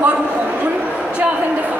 Morgenkunden, Jahrhunde von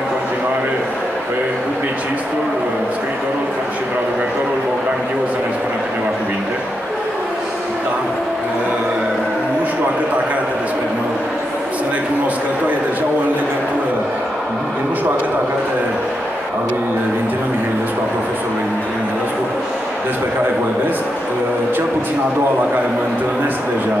puțin a doua la care mă întâlnesc deja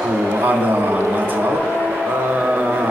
cu Ana Națual. Uh,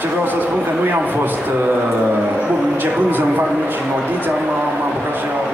ce vreau să spun că nu i-am fost, uh, bun, începând să-mi fac mici notițe, am, am apucat și am,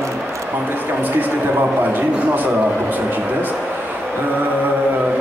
m-am trezit că am scris câteva pagini, nu o să apuc să citesc. Uh,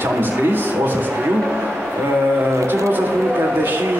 ce am scris, o să scriu. Uh, ce vreau să spun că deși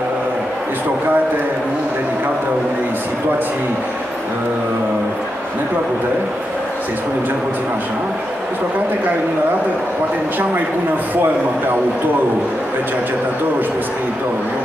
uh, este o carte nu dedicată unei situații uh, neplăcute, să-i spunem cel puțin așa, este o carte care ne arată poate în cea mai bună formă pe autorul, pe cercetătorul și pe scriitorul, nu?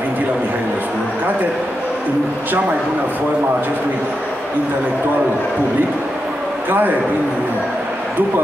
Vintila Mihailescu. O carte în cea mai bună formă a acestui intelectual public, care, prin, după,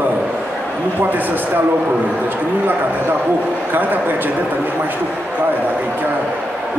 nu poate să stea locului. Deci când nu la carte, dar cu cartea precedentă, nici mai știu care, dacă e chiar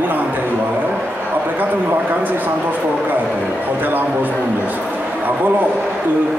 una anterioară, a plecat în vacanță și s-a întors cu o carte, Hotel Ambos Mundos. Acolo îl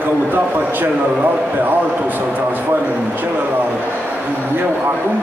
căuta pe celălalt, pe altul, să-l transforme în celălalt. Eu acum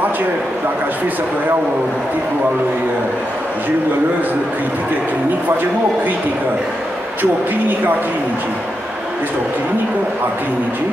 face, dacă aș fi să preiau titlul al lui eh, Gilles Deleuze, critică clinic, face nu o critică, ci o clinică a clinicii. Este o clinică a clinicii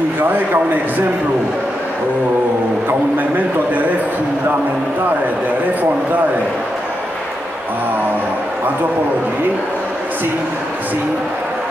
în care, ca un exemplu, ca un memento de refundamentare, de refondare a antropologiei, se, se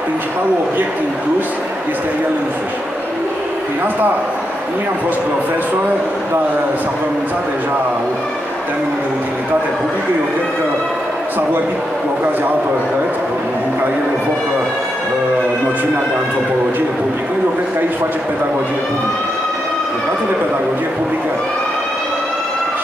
principalul obiect inclus este el însuși. Prin asta, nu am fost profesor, dar s-a pronunțat deja termenul de utilitate publică. Eu cred că s-a vorbit cu ocazia altor cărți, în care el evocă uh, noțiunea de antropologie publică. Eu cred că aici face pedagogie publică. Lucratul de pedagogie publică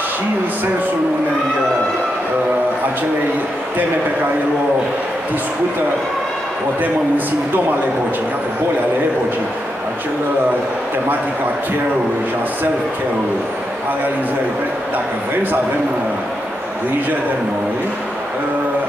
și în sensul unei uh, acelei teme pe care el o discută o temă, un simptom al epocii, iată, boli ale epocii, acel uh, tematica a care-ului și a self-care-ului, a realizării. Dacă vrem să avem uh, grijă de noi, uh,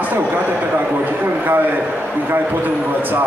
asta e o carte pedagogică în care, în care pot învăța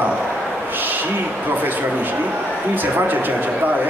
și profesioniștii cum se face cercetare,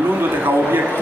luându-te ca obiect,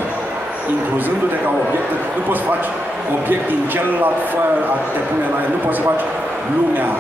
incluzându-te ca obiect, nu poți să faci obiect din celălalt fără a te pune la el, nu poți să faci lumea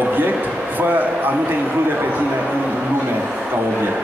obiect, fără a nu te include pe tine în lume ca obiect.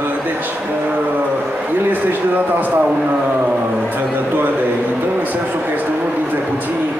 Uh, deci, uh, el este și de data asta un uh, trădător de elită, în sensul că este unul dintre puținii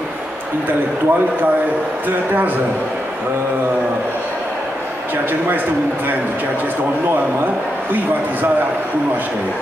intelectuali care tratează ceea ce nu mai este un trend, ceea ce este o normă, privatizarea cunoașterii.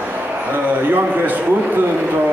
Eu am crescut într-o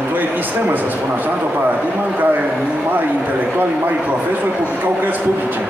într-o epistemă, să spun așa, într-o paradigmă în care mari intelectuali, mari profesori publicau cărți publice.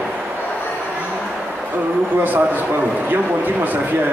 Lucrul ăsta a dispărut. El continuă să fie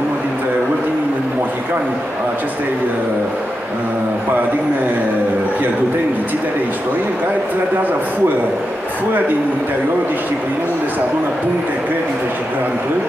unul dintre ultimii mohicani a acestei uh, uh, paradigme pierdute, înghițite de istorie, în care trădează, fură, fură din interiorul disciplinei unde se adună puncte, credite și granturi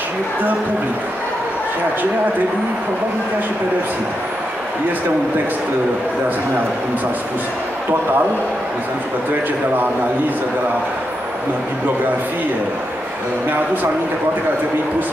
și dă public. Și aceea a trebuit probabil chiar și pedepsit. Este un text, uh, de asemenea, cum s-a spus, total, în sensul că trece de la analiză, de la bibliografie. Uh, mi-a adus aminte, poate că ar trebui pus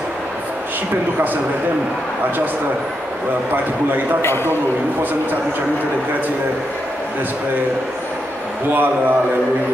și pentru ca să vedem această uh, particularitate a domnului. Nu poți să nu-ți aduci aminte de cărțile despre boală ale lui,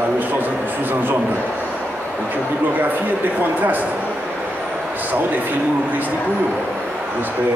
ale lui Susan Zonda. Deci o bibliografie de contrast. Sau de filmul lui Cristi Pulu despre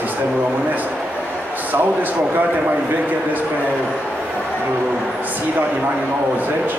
sistemul românesc sau despre o carte mai veche despre uh, SIDA din anii 90,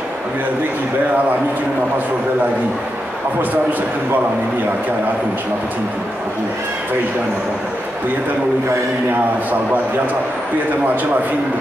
de Chibera la Nichi Numa Pasul de la Ri. A fost tradusă cândva la Melia, chiar atunci, la puțin timp, acum 30 de ani aproape. Prietenul lui care mi-a salvat viața, prietenul acela fiind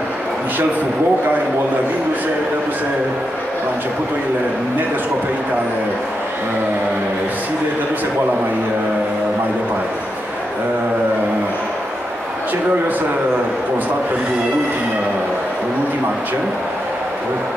Michel Foucault, care îmbolnăvindu-se, dăduse la începuturile nedescoperite ale uh, SIDA, dăduse boala mai, uh, mai departe. Uh, ce vreau eu să constat pentru ultim, un ultim accent,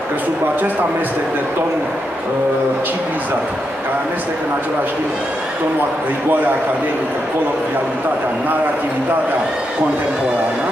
că sub acest amestec de ton uh, civilizat, care amestec în același timp tonul rigoare academică, colocvialitatea, narrativitatea contemporană,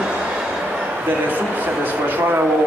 de desubt se desfășoară o,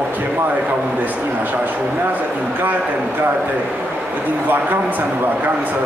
o chemare ca un destin, așa, și urmează din carte în carte, din vacanță în vacanță,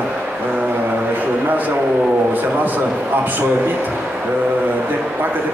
uh, urmează o, se lasă absorbit uh, de parcă de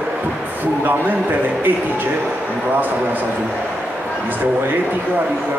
fundamentele etice, pentru asta vreau să ajung. Este o etică, adică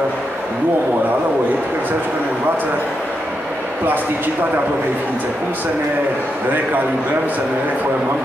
nu o morală, o etică în sensul că ne învață plasticitatea propriei ființe, cum să ne recalibrăm, să ne reformăm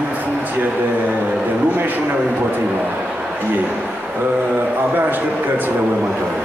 în funcție de, de lume și uneori împotriva ei. Uh, abia aștept cărțile următoare.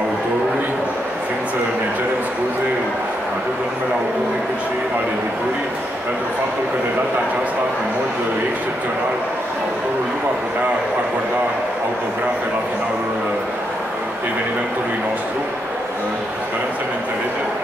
autorului, fiind să ne cerem scuze atât în numele autorului cât și al editurii, pentru faptul că de data aceasta, în mod excepțional, autorul nu va putea acorda autografe la finalul uh, evenimentului nostru. Uh, sperăm să ne înțelegeți.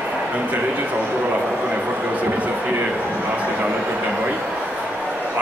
Înțelegeți, autorul a făcut un efort deosebit să fie astăzi alături de noi.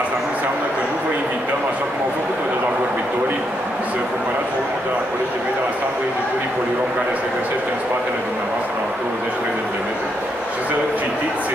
Asta nu înseamnă că nu vă invităm, așa cum au făcut-o deja vorbitorii, să cumpărați volumul de la colegii mei de la statul editurii Polirom, care se găsește în spatele dumneavoastră la 20-30 de metri, și să citiți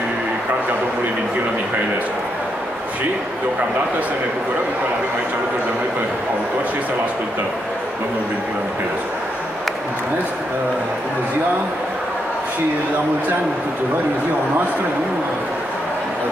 cartea domnului Vintilă Mihailescu. Și, deocamdată, să ne bucurăm că l avem aici alături de noi pe autor și să-l ascultăm, domnul Vintilă Mihailescu. Mulțumesc, uh, bună ziua și la mulți ani tuturor, e ziua noastră, nu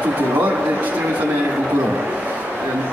tuturor, deci trebuie să ne bucurăm.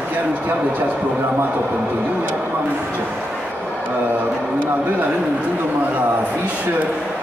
Chiar nu știam de ce ați programat-o pentru iunie, acum am încep. Uh, în al doilea rând, uitându-mă la afiș,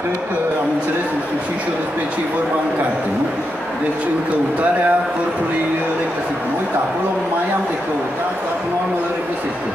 cred că am înțeles în sfârșit și eu despre ce e vorba în carte, nu? Deci, în căutarea corpului regăsit. Mă uit acolo, mai am de căutat, dar până la urmă le regăsește.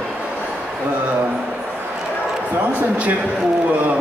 Uh, vreau să încep cu uh,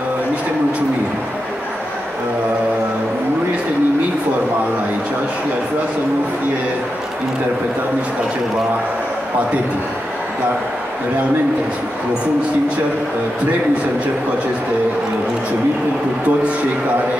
uh, niște mulțumiri. Uh, nu este nimic formal aici și aș vrea să nu fie interpretat nici ca ceva patetic. Dar realmente, profund sincer, uh, trebuie să încep cu aceste uh, mulțumiri pentru toți cei care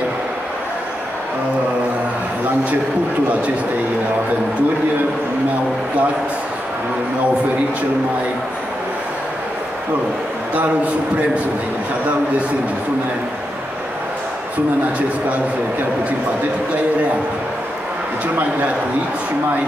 uh, la începutul acestei aventuri mi-au dat, mi-au oferit cel mai darul suprem, să zic așa, darul de sânge. Sună, sună în acest caz chiar puțin patetic, dar e real. E cel mai gratuit și mai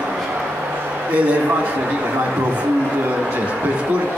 elevat, să zic, mai profund gest. Pe scurt,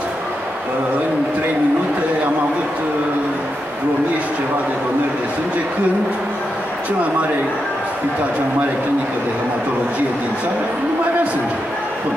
în trei minute am avut vreo mie și ceva de donări de sânge, când cel mai mare spital, cea mai mare clinică de hematologie din țară nu mai avea sânge. Bun,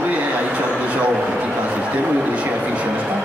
nu e aici deja o critică a sistemului, deși ar fi și asta,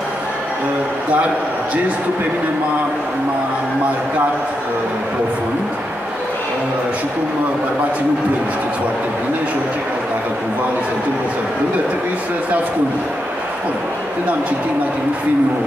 dar gestul pe mine m-a marcat uh, profund uh, și cum uh, bărbații nu plâng, știți foarte bine, și orice dacă cumva le se întâmplă să plângă, trebuie să se ascundă. Bun. Când am citit, m-a trimis filmul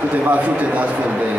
câteva sute de astfel de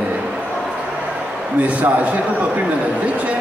mesaje, după primele 10,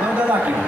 nu de lacrimi.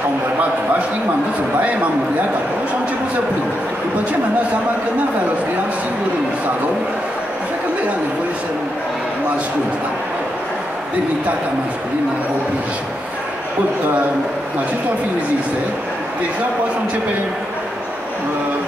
Ca un bărbat vașnic, m-am dus în baie, m-am muriat acolo și am început să plâng. După ce mi-am dat seama că n-avea rost, eram singur în salon, așa că nu era nevoie să mă ascult. Da? Demnitatea masculină oblige. Bun, uh, acestea fiind zise, deja poate să începe uh,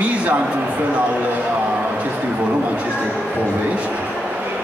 miza, într-un fel, al a acestui volum, acestei povești,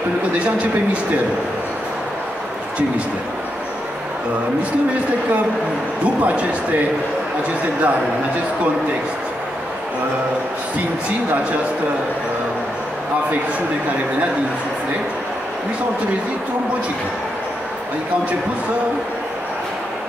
pentru că deja începe misterul. Ce mister? Uh, misterul este că după aceste, aceste daruri, în acest context, uh, simțind această uh, afecțiune care venea din suflet, mi s-au trezit trombocite. Adică au început să,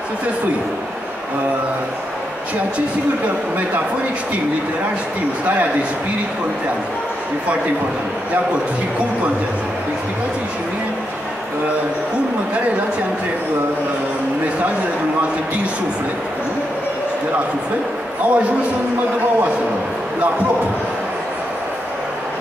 să se suie. Uh, ceea ce sigur că metaforic știm, literar știm, starea de spirit contează. E foarte important. De acord. Și cum contează? Explicați și mie uh, cum, care e relația între uh, mesajele dumneavoastră din suflet, nu? de la suflet, au ajuns în mădăva oaselor, la propriu.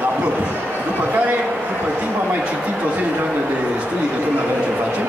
La propriu. După care, după timp, am mai citit o serie întreagă de studii, că tot avem ce facem.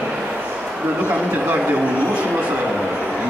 Mă duc aminte doar de unul și nu o să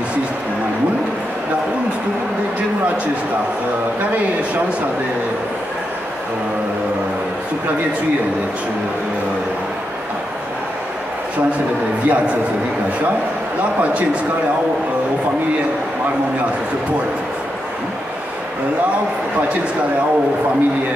insist mai mult, dar un studiu de genul acesta. Uh, care e șansa de uh, supraviețuire, deci uh, șansele de viață, să zic așa, la pacienți care au uh, o familie armonioasă, support. La pacienți care au o familie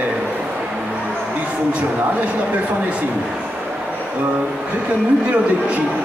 disfuncționale și la persoane singure. Uh, cred că nu greu de,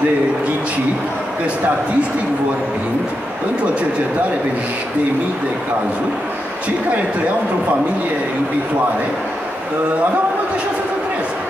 de ghicit că statistic vorbind, într-o cercetare pe de mii de cazuri, cei care trăiau într-o familie iubitoare uh, aveau mai multe șanse să trăiască.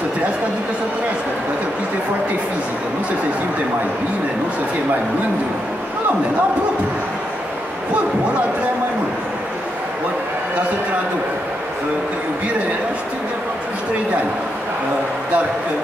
Să trăiască adică să trăiască, adică o chestie foarte fizică, nu să se simte mai bine, nu să fie mai mândru. Doamne, la propriu. Corpul ăla trăia mai mult. Or, ca să traduc, uh, că iubirea. aș 3 de ani. Uh, dar uh,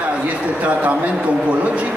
că este tratament oncologic,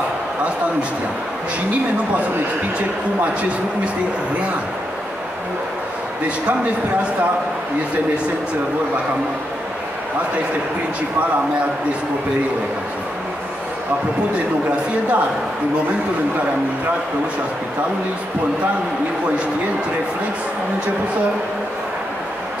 ah, asta nu știam. Și nimeni nu poate să-mi explice cum acest lucru este real. Deci cam despre asta este în esență vorba, cam asta este principala mea descoperire. Apropo de etnografie, dar în momentul în care am intrat pe ușa spitalului, spontan, inconștient, reflex, am început să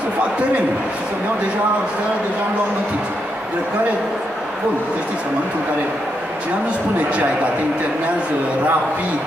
să fac teren și să-mi iau deja, seara deja am luat notițe. De care, bun, să știți, în momentul în care cineva nu spune ce ai, dar te internează rapid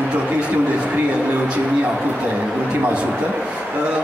într-o chestie unde scrie leucemia acută, ultima sută, uh,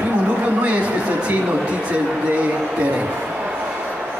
primul lucru nu este să ții notițe de teren.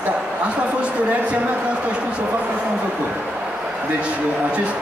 Dar asta a fost reacția mea, că asta știu să fac, asta am făcut. Deci acest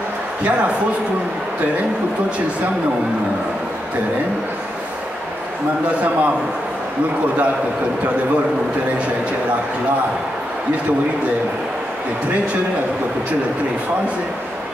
chiar a fost un teren cu tot ce înseamnă un uh, teren. Mi-am dat seama încă o dată că, într-adevăr, un teren și aici era clar. Este un rit de, de trecere, adică cu cele trei faze.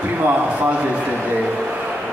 Prima fază este de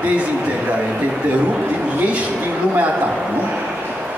dezintegrare, de, de rup, din, ieși din lumea ta, nu?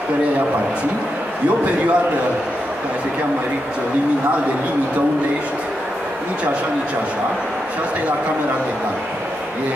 Care îi aparțin. E o perioadă care se cheamă rit liminal de limită, unde ești nici așa, nici așa. Și asta e la camera de cal. E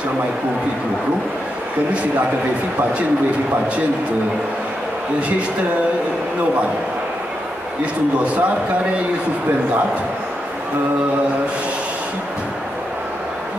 cel mai cumplit lucru, că nu știi dacă vei fi pacient, nu vei fi pacient, și ești nobody. Ești un dosar care e suspendat uh, și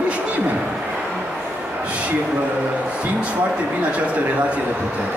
ești nimeni. Și uh, simți foarte bine această relație de putere.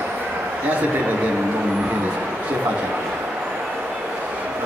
Ia să te vedem în Domnul ce face.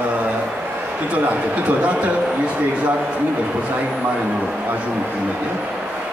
Uh, câteodată, câteodată este exact invers, poți să ai mare noroc, ajung imediat.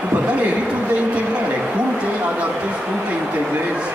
După care e ritmul de integrare. Cum te adaptezi, cum te integrezi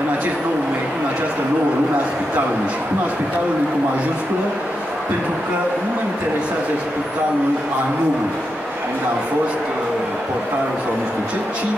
în, acest nou, în această nouă lume a spitalului. Și cum a spitalului cu majusculă, pentru că nu mă interesează spitalul anume, unde am fost uh, portarul sau nu știu ce, ci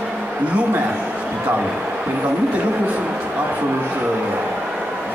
lumea spitalului. Pentru că anumite lucruri sunt absolut uh,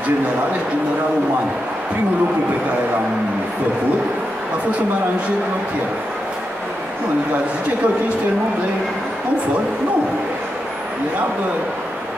generale și general umane. Primul lucru pe care l-am făcut a fost să mă aranjez noptier. Nu, adică zice că o chestie nu de confort, nu. Era bă,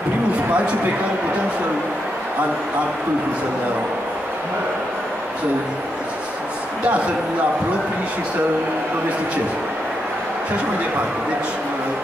primul spațiu pe care puteam să-l să-l să da, să-l apropii și să-l domesticez. Și așa mai departe. Deci,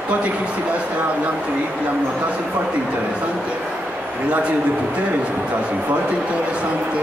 toate chestiile astea le-am trăit, le-am notat, sunt foarte interesante. Relațiile de putere în spital sunt foarte interesante.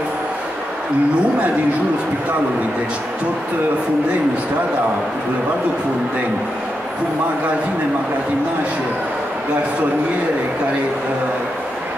Lumea din jurul spitalului, deci tot uh, Fundeniu, strada, Bulevardul Fundeni, cu magazine, magazinașe, garsoniere care uh,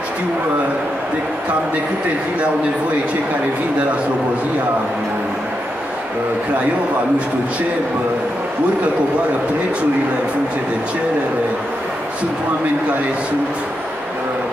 știu uh, de, cam de câte zile au nevoie cei care vin de la Slobozia, uh, Craiova, nu știu ce, uh, urcă, coboară prețurile în funcție de cerere, sunt oameni care sunt uh,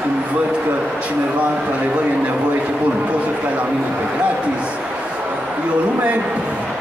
când văd că cineva într-adevăr e nevoie, bun, poți să stai la mine pe gratis. E o lume de o,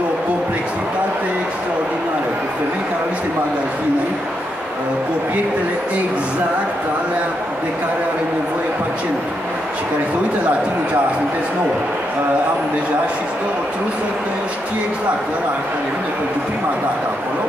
de o complexitate extraordinară, cu femei care au niște magazine uh, cu obiectele exact alea de care are nevoie pacientul și care se uită la tine ce sunteți nou. Uh, am deja și stă o trusă că știe exact ăla care vine pentru prima dată acolo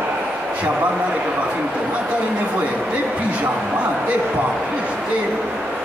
și abar are că va fi internat, are nevoie de pijama, de papuci, de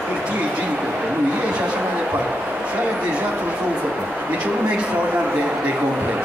hârtie igienică, că nu e și așa mai departe care deja trofeul făcut. Deci un lume extraordinar de, de complex.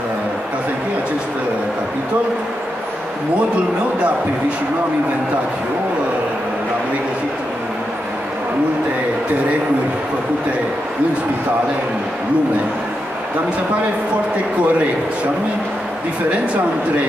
Uh, ca să închei acest uh, capitol, modul meu de a privi și nu am inventat eu, uh, am găsit multe terenuri făcute în spitale, în lume, dar mi se pare foarte corect și anume diferența între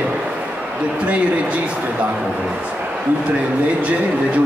de trei registre, dacă vreți, între lege, legea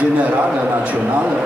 generală, națională,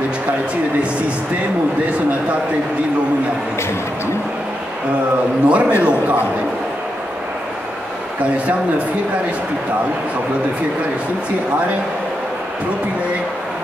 deci care ține de sistemul de sănătate din România, de exemplu. Uh, norme locale, care înseamnă fiecare spital sau de fiecare secție are propriile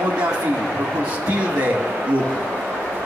mod de a fi, propriul stil de lucru.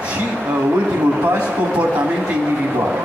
Și uh, ultimul pas, comportamente individuale.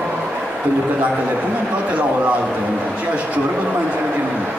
Pentru că dacă le punem toate la oaltă, în aceeași ciorbă, nu mai înțelegem nimic.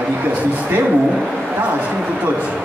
Adică sistemul, da, îl știm cu toții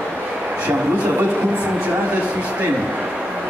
și am vrut să văd cum funcționează sistemul.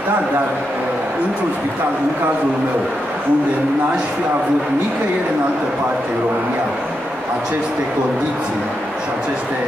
Da, dar uh, într-un spital, în cazul meu, unde n-aș fi avut nicăieri în altă parte în România aceste condiții și aceste,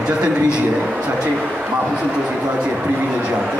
această îngrijire, ceea ce m-a pus într-o situație privilegiată,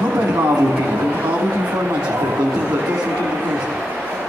nu pentru că am avut timp, pentru că am avut informații, pentru că întâmplător sunt întâmplător.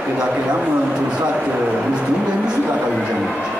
Că dacă eram într-un sat, uh, nu știu unde, nu știu dacă ajungeam aici.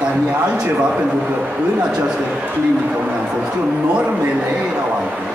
Dar e altceva pentru că în această clinică unde am fost eu, normele erau altele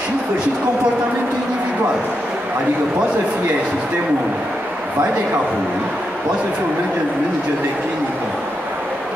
și în sfârșit comportamentul individual. Adică poate să fie sistemul vai de capul lui, poate să fie un manager, manager de clinică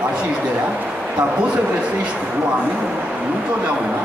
așa de rea, dar poți să găsești oameni, nu întotdeauna,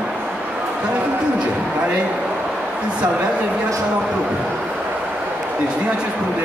care sunt îngeri, care îți salvează viața la propriu. Deci din acest punct de